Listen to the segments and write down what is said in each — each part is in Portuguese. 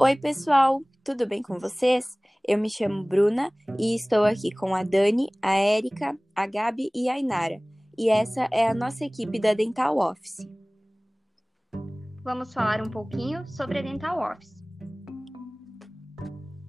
Oi, pessoal, tudo bem com vocês? Eu me chamo Bruna e estou aqui com a Dani, a Érica, a Gabi e a Inara. E essa é a nossa equipe da Dental Office. Vamos falar um pouquinho sobre a Dental Office.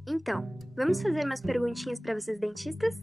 Então, vamos fazer umas perguntinhas para vocês dentistas?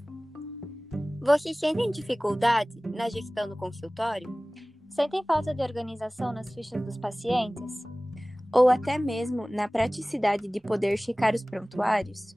Vocês sentem dificuldade na gestão do consultório? Sentem falta de organização nas fichas dos pacientes? Ou até mesmo na praticidade de poder checar os prontuários?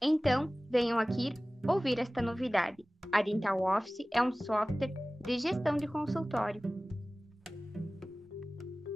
Então, venham aqui ouvir esta novidade. A Dental Office é um software de gestão de consultório.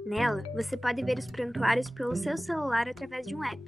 Nela, você pode ver os prontuários pelo seu celular através de um app.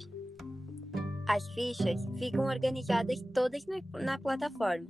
As fichas ficam organizadas todas na plataforma.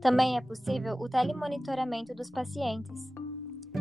Também é possível o telemonitoramento dos pacientes.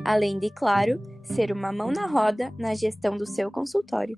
Além de, claro, ser uma mão na roda na gestão do seu consultório.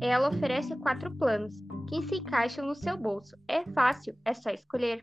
Ela oferece quatro planos que se encaixam no seu bolso. É fácil, é só escolher.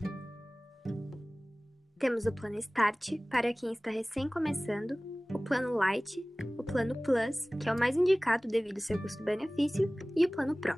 Temos o plano Start para quem está recém começando, o plano Light, o plano Plus, que é o mais indicado devido ao seu custo-benefício, e o plano Pro.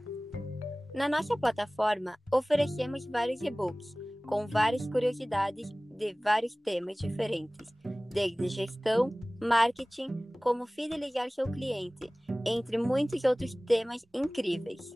Na nossa plataforma, oferecemos vários e-books com várias curiosidades de vários temas diferentes, desde gestão, marketing, como fidelizar seu cliente, entre muitos outros temas incríveis.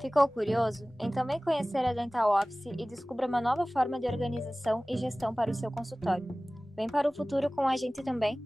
Ficou curioso? Então vem conhecer a Dental Office e descubra uma nova forma de organização e gestão para o seu consultório. Vem para o futuro com a gente também!